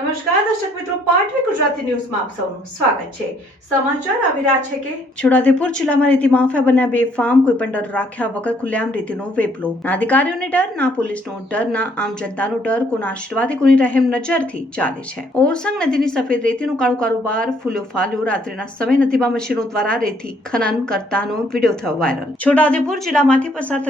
નમસ્કાર, દર્શક મિત્રો, પાટવી ગુજરાતી ન્યૂઝમાં આપ સૌનું સ્વાગત છે. સમાચાર આવી રહ્યા છે કે છોટાઉદેપુર જિલ્લામાં રેતી માફિયા બન્યા બે ફાર્મ કોઈ પણ ડર રાખ્યા વગર ખુલ્લેઆમ રેતીનો વેપલો. ના અધિકારીઓને ડર, ના પોલીસનો ડર, ના આમ જનતાનો ડર કોના આશીર્વાદે કોની રહેમ નજરથી ચાલે છે. ઓરસંગ નદીની સફેદ રેતીનો કાળો કારોબાર ફૂલ્યો ફાલ્યો. રાત્રિના સમય નદીમાં મશીનો દ્વારા રેતી ખનન કરતાનો વીડિયો થયો વાયરલ. છોટાઉદેપુર જિલ્લામાંથી પસાર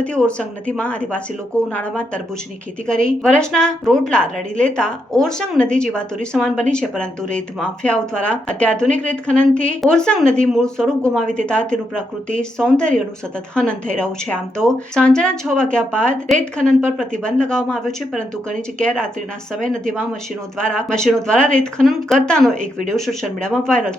થતી ઓરસંગ નદીમાં આદિવાસી લોકો ઉનાળામાં તરબૂચની ખેતી કરી. વર્ષના રોટલા રડી લેતા ઓરસંગ નદી જીવાતોરી સમાન બની છે, પરંતુ રેત માફિયાઓ દ્વારા અત્યાધુનિક રેત ખનનથી ઓરસંગ નદી મૂળ સ્વરૂપ ગુમાવી દેતા તેનું પ્રકૃતિ સૌંદર્યનું સતત હનન થઈ રહ્યું છે. આમ તો સાંજના છ વાગ્યા બાદ રેત ખનન પર પ્રતિબંધ લગાવવામાં આવ્યો છે, પરંતુ ઘણી જગ્યાએ રાત્રિના સમયે નદીમાં મશીનો દ્વારા મશીનો દ્વારા રેત ખનન કરતાનો એક વીડિયો સોશિયલ મીડિયામાં વાયરલ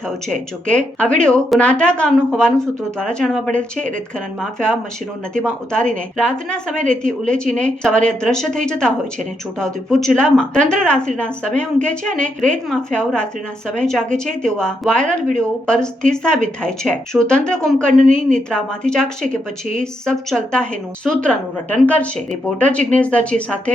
થયો છે. જોકે આ વીડિયો ગુનાટા ગામનો હોવાનું સૂત્રો દ્વારા જાણવા મળેલ છે. રેત ખનન માફિયા મશીનો નદીમાં ઉતારીને રાતના સમયે રેતી ઉલેચીને સવારે અદ્રશ્ય થઈ જતા હોય છે અને છોટાઉદેપુર જિલ્લામાં તંત્ર રાત્રિના સમયે ઊંઘે છે અને રેત માફિયાઓ રાત્રિના સમયે જાગે છે તેવા વાયરલ વીડિયો પરથી સાબિત થાય છે. સ્વતંત્ર તંત્ર કુંભકર્ણની નિદ્રામાંથી જાગશે કે પછી સબ ચલતા હેનું સૂત્રનું રટન કરશે. રિપોર્ટર જિગ્નેશ દરજી સાથે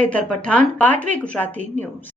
હેતર પઠાણ પાટવી ગુજરાતી ન્યૂઝ.